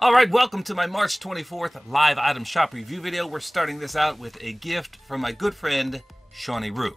All right, welcome to my March 24th live item shop review video. We're starting this out with a gift from my good friend, Shawnee Rue.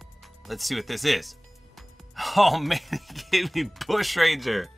Let's see what this is. Oh man, he gave me Bush Ranger.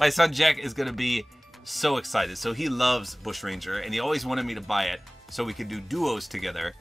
My son Jack is gonna be so excited. So he loves Bush Ranger and he always wanted me to buy it so we could do duos together.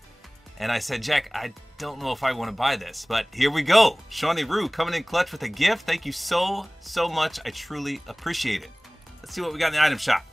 And I said, Jack, I don't know if I want to buy this, but here we go. Shawnee Rue coming in clutch with a gift. Thank you so, so much. I truly appreciate it. Let's see what we got in the item shop.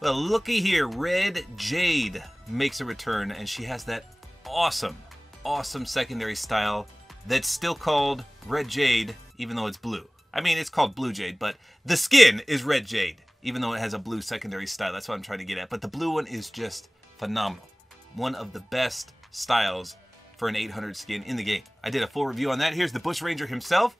Well, looky here. Red Jade makes a return, and she has that awesome, awesome secondary style that's still called Red Jade, even though it's blue. I mean, it's called Blue Jade, but the skin is Red Jade, even though it has a blue secondary style. That's what I'm trying to get at. But the blue one is just phenomenal. One of the best styles for an 800 skin in the game. I did a full review on that. Here's the Bush Ranger himself.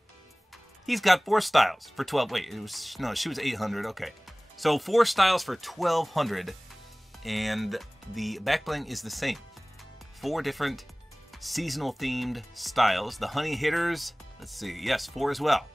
He's got four styles for 12. Wait, it was no, she was 800. Okay, so four styles for 1200, and the back bling is the same. Four different seasonal themed styles. The honey hitters. Let's see. Yes, four as well.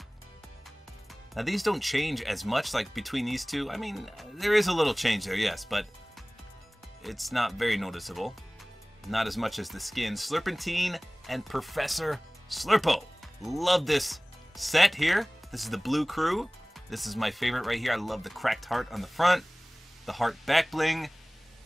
Now these don't change as much like between these two. I mean, there is a little change there, yes, but it's not very noticeable. Not as much as the skin. Slurpentine and Professor Slurpo. Love this set here. This is the Blue Crew. This is my favorite right here. I love the cracked heart on the front. The heart back bling.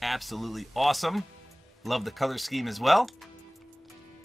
Absolutely awesome. Love the color scheme as well.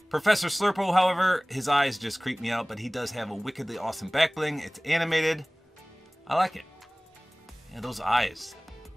Professor Slurpo, however, his eyes just creep me out, but he does have a wickedly awesome back bling. It's animated. I like it. Yeah, those eyes.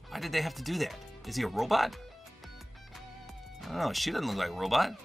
Why did they have to do that? Is he a robot? I don't know. She doesn't look like a robot.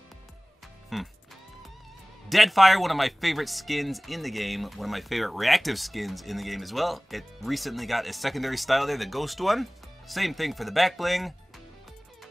Deadfire, one of my favorite skins in the game. One of my favorite reactive skins in the game as well. It recently got a secondary style there, the Ghost one. Same thing for the back bling.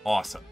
Awesome.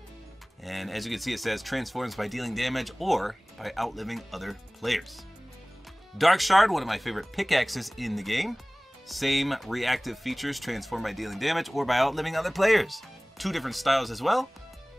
And as you can see, it says transforms by dealing damage or by outliving other players. Dark Shard, one of my favorite pickaxes in the game. Same reactive features, transform by dealing damage or by outliving other players. Two different styles as well.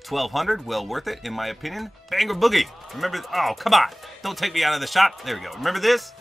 1200, well worth it in my opinion. Banger Boogie. Remember, oh, come on. Don't take me out of the shop. There we go. Remember this?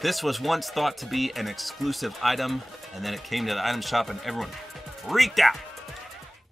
This was once thought to be an exclusive item, and then it came to the item shop and everyone freaked out.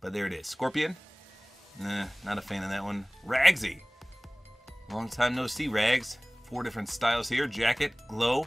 But there it is. Scorpion. Nah, not a fan of that one. Ragsy. Long time no see, Rags. Four different styles here. Jacket, glow,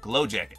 glow jacket.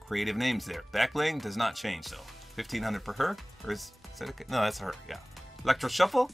Creative names there. Backbling does not change though. 1500 for her? Or is, is that okay? No, that's her, yeah. Electro Shuffle?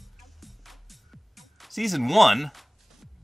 Season 1?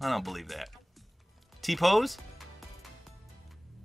I don't believe that. T-Pose?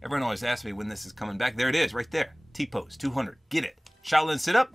Everyone always asks me when this is coming back. There it is, right there. T-Pose, 200. Get it. Shaolin Sit-Up?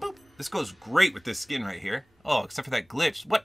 Boop. This goes great with this skin right here. Oh, except for that glitch. What?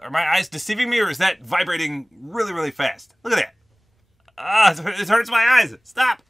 Are my eyes deceiving me or is that vibrating really, really fast? Look at that. Ah, it hurts my eyes. Stop.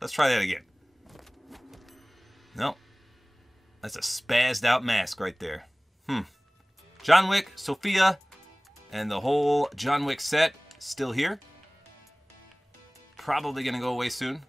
Let's try that again. No. That's a spazzed out mask right there. Hmm. John Wick, Sofia, and the whole John Wick set still here. Probably going to go away soon.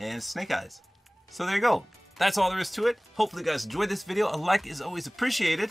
And Snake Eyes. So there you go. That's all there is to it. Hopefully you guys enjoyed this video. A like is always appreciated.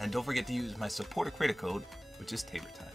And don't forget to use my supporter creator code, which is Tabor Time.